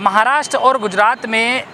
महाराष्ट्र और गुजरात में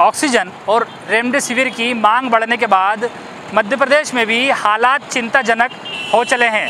ऑक्सीजन और रेमडेसिविर की मांग बढ़ने के बाद मध्य प्रदेश में भी हालात चिंताजनक हो चले हैं।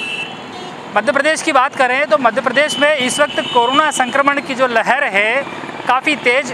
मध्य प्रदेश की बात करें तो मध्य प्रदेश में इस वक्त कोरोना संक्रमण की जो लहर है, काफ़ी तेज़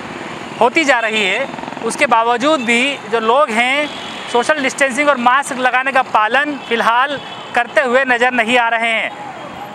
होती जा रही है। उसके बावजूद भी जो लोग हैं, सोशल डिस्टेंसिंग और मास्क लगाने का पालन फ़िलहाल करते हुए नज़र नहीं आ रहे हैं।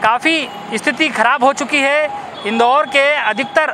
काफ़ी स्थिति खराब हो चुकी है इंदौर के अधिकतर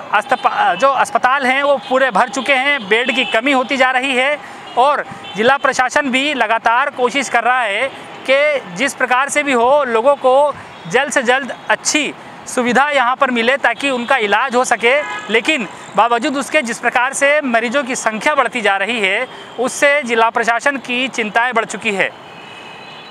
जो अस्पताल हैं, वो पूरे भर चुके हैं। बेड की कमी होती जा रही है और ज़िला प्रशासन भी लगातार कोशिश कर रहा है कि जिस प्रकार से भी हो, लोगों को जल्द से जल्द अच्छी सुविधा यहाँ पर मिले ताकि उनका इलाज हो सके। लेकिन बावजूद उसके जिस प्रकार से मरीजों की संख्या बढ़ती जा रही है, उससे ज़िला प्रशासन की चिंताएँ बढ़ चुकी है।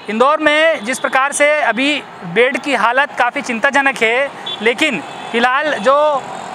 इंदौर में जिस प्रकार से अभी बेड की हालत काफ़ी चिंताजनक है लेकिन फ़िलहाल जो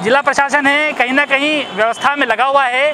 ज़िला प्रशासन है कहीं ना कहीं व्यवस्था में लगा हुआ है।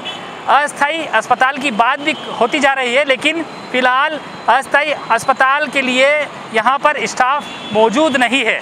अस्थाई अस्पताल की बात भी होती जा रही है लेकिन फ़िलहाल अस्थाई अस्पताल के लिए यहाँ पर स्टाफ मौजूद नहीं है।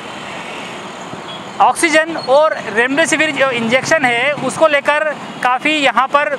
ऑक्सीजन और रेमडेसिविर जो इंजेक्शन है उसको लेकर काफ़ी यहाँ पर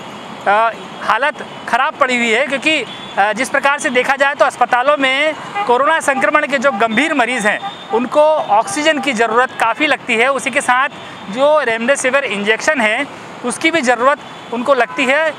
आ, हालत ख़राब पड़ी हुई है क्योंकि जिस प्रकार से देखा जाए तो अस्पतालों में कोरोना संक्रमण के जो गंभीर मरीज़ हैं, उनको ऑक्सीजन की ज़रूरत काफ़ी लगती है। उसी के साथ जो रेमडेसिविर इंजेक्शन है, उसकी भी ज़रूरत उनको लगती है।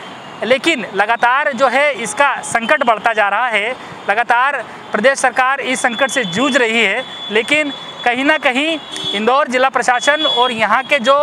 लेकिन लगातार जो है, इसका संकट बढ़ता जा रहा है। लगातार प्रदेश सरकार इस संकट से जूझ रही है। लेकिन कहीं ना कहीं इंदौर ज़िला प्रशासन और यहाँ के जो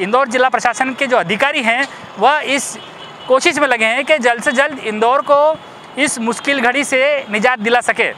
इंदौर ज़िला प्रशासन के जो अधिकारी हैं, वह इस कोशिश में लगे हैं कि जल्द से जल्द इंदौर को इस मुश्किल घड़ी से निजात दिला सके।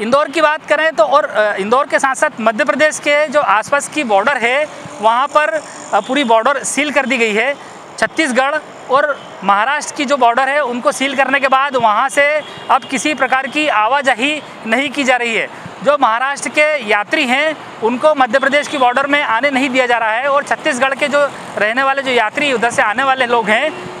इंदौर की बात करें तो और इंदौर के साथ साथ मध्य प्रदेश के जो आसपास की बॉर्डर है, वहाँ पर पूरी बॉर्डर सील कर दी गई है। छत्तीसगढ़ और महाराष्ट्र की जो बॉर्डर है, उनको सील करने के बाद वहाँ से अब किसी प्रकार की आवाजाही नहीं की जा रही है। जो महाराष्ट्र के यात्री हैं, उनको मध्य प्रदेश की बॉर्डर में आने नहीं दिया जा रहा है और छत्तीसगढ़ के जो रहने वाले, जो यात्री उधर से आने वाले लोग हैं,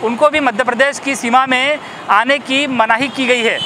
उनको भी मध्य प्रदेश की सीमा में आने की मनाही की गई है।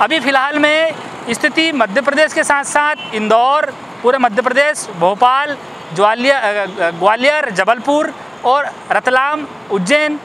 अभी फ़िलहाल में स्थिति मध्य प्रदेश के साथ साथ इंदौर, पूरे मध्य प्रदेश, भोपाल ज्वालिया ग्वालियर, जबलपुर और रतलाम, उज्जैन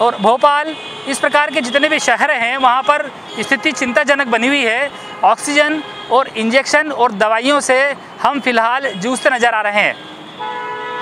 और भोपाल, इस प्रकार के जितने भी शहर हैं, वहाँ पर स्थिति चिंताजनक बनी हुई है। ऑक्सीजन और इंजेक्शन और दवाइयों से हम फ़िलहाल जूझते नज़र आ रहे हैं।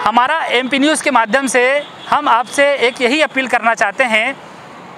हमारा एम पी न्यूज़ के माध्यम से हम आपसे एक यही अपील करना चाहते हैं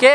कि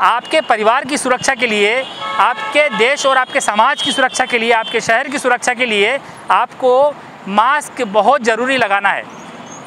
आपके परिवार की सुरक्षा के लिए, आपके देश और आपके समाज की सुरक्षा के लिए, आपके शहर की सुरक्षा के लिए आपको मास्क बहुत ज़रूरी लगाना है।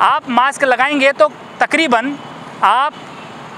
आप मास्क लगाएँगे तो तकरीबन आप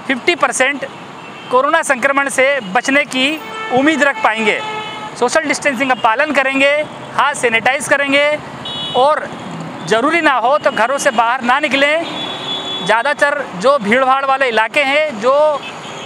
50 परसेंट कोरोना संक्रमण से बचने की उम्मीद रख पाएँगे। सोशल डिस्टेंसिंग का पालन करेंगे, हाथ सैनिटाइज करेंगे और ज़रूरी ना हो तो घरों से बाहर ना निकलें। ज़्यादातर जो भीड़ भाड़ वाले इलाके हैं, जो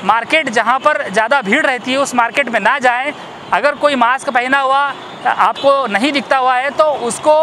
मार्केट जहाँ पर ज़्यादा भीड़ रहती है, उस मार्केट में ना जाएँ। अगर कोई मास्क पहना हुआ, आपको नहीं दिखता हुआ है तो उसको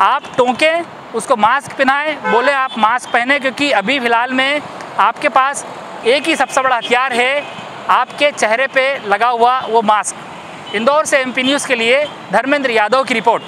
आप टोंकें, उसको मास्क पहनाएँ। बोले, आप मास्क पहने क्योंकि अभी फ़िलहाल में आपके पास एक ही सबसे बड़ा हथियार है, आपके चेहरे पे लगा हुआ वो मास्क। इंदौर से एमपी न्यूज़ के लिए धर्मेंद्र यादव की रिपोर्ट।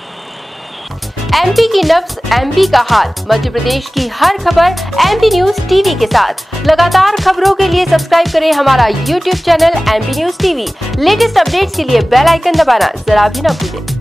एमपी की नब्स एमपी का हाल, मध्य प्रदेश की हर खबर एमपी न्यूज़ टीवी के साथ। लगातार खबरों के लिए सब्सक्राइब करें हमारा YouTube channel MP news TV latest updates के लिए बेल आइकन दबाना जरा भी न भूलें।